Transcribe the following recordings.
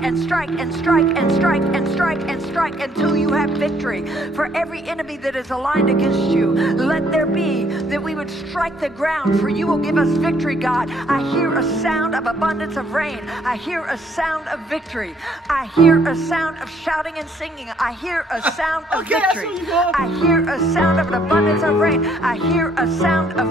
and strike and strike and strike and strike and strike until you have victory. For every enemy that is aligned against you, let there be that we would strike the ground, for you will give us victory, God. I hear a sound of abundance of rain. I hear a sound of victory. I hear a sound of shouting and singing. I hear a sound of Okay, victory. what you want. I hear a sound of an abundance of rain. I hear a sound of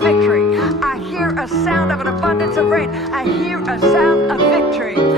victory. I hear a sound of an abundance of rain. I hear a sound of victory.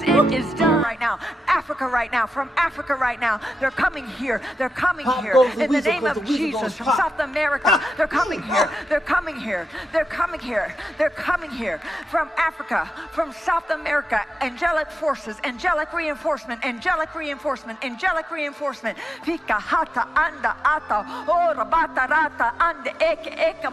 Says it is done right now. Africa right now, from Africa right now, they're coming here. They're coming Pop here. In the name of Jesus, from. South America, they're coming here. They're coming here. They're coming here. They're coming here. From Africa, from South America, angelic forces, angelic reinforcement, angelic reinforcement, angelic reinforcement. Pika hata anda ata ora bata rata anda eke eke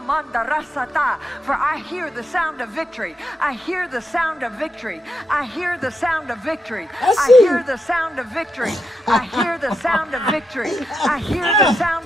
manda rasata. For I hear the sound of victory. I hear the sound of victory. I hear the sound of victory. I hear the sound of victory. I hear the sound of victory. I hear the sound.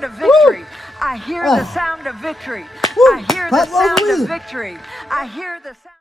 I hear oh. the sound of victory. I hear the the sound of victory. I hear the sound.